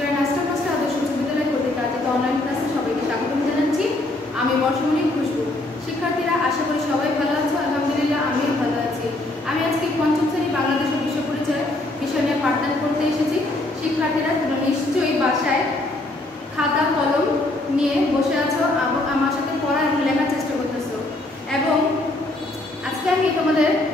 You're an astrophysicist.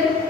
David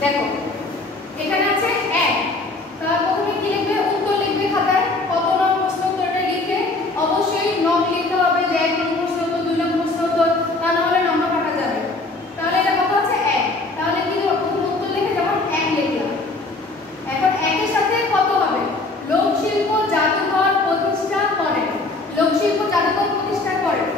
দেখো এখানে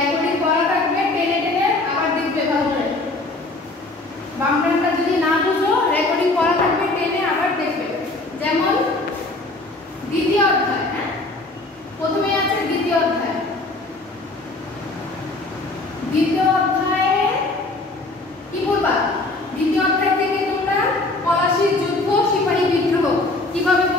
ব্যাকওয়ার্ডে করা থাকবে, টেনে টেনে আবার দেখবে ভাববে বাম ডানটা যদি না বুঝো রেকর্ডিং করা থাকবে, টেনে আবার দেখবে। যেমন দ্বিতীয় অধ্যায় হ্যাঁ? প্রথমেই আছে দ্বিতীয় অধ্যায়।